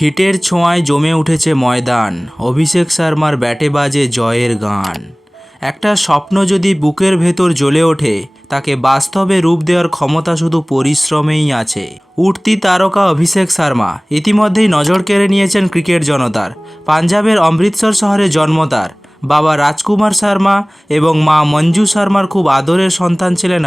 হিটের ছোঁয়ায় জমে উঠেছে ময়দান। অভিষেক শর্মার ব্যাটে বাজে জয়ের গান। একটা স্বপ্ন যদি বুকের ভেতর জ্বলে ওঠে, তাকে বাস্তবে রূপ দেওয়ার ক্ষমতা শুধু পরিশ্রমেই আছে। উঠতি তারকা অভিষেক শর্মা ইতিমধ্যেই নজর কেড়ে নিয়েছেন ক্রিকেট জনতার। পাঞ্জাবের অমৃতসর শহরে জন্ম তার। বাবা রাজকুমার শর্মা এবং মা মঞ্জু শর্মার খুব আদরের সন্তান ছিলেন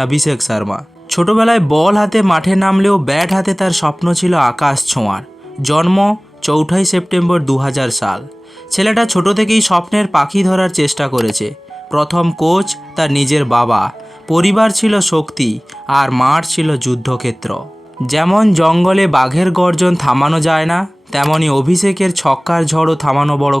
অভিষেক শর্মা। ছোটবেলায় বল হাতে মাঠে নামলেও ব্যাট হাতে তার স্বপ্ন ছিল আকাশ ছোঁয়ার। জন্ম চৌঠাই সেপ্টেম্বর দু হাজার সাল। ছেলেটা ছোট থেকেই স্বপ্নের পাখি ধরার চেষ্টা করেছে। প্রথম কোচ তার নিজের বাবা। পরিবার ছিল শক্তি আর মাঠ ছিল যুদ্ধক্ষেত্র। যেমন জঙ্গলে বাঘের গর্জন থামানো যায় না তেমনই অভিষেকের ছক্কার ঝড়ও থামানো বড়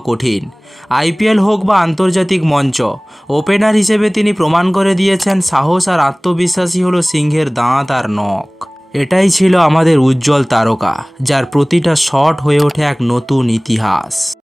কঠিন। আইপিএল হোক বা আন্তর্জাতিক মঞ্চ, ওপেনার হিসেবে তিনি প্রমাণ করে দিয়েছেন সাহস আর আত্মবিশ্বাসী হলো সিংহের দাঁত আর নখ। এটাই ছিল আমাদের উজ্জ্বল তারকা যার প্রতিটা শট হয়ে ওঠে এক নতুন ইতিহাস।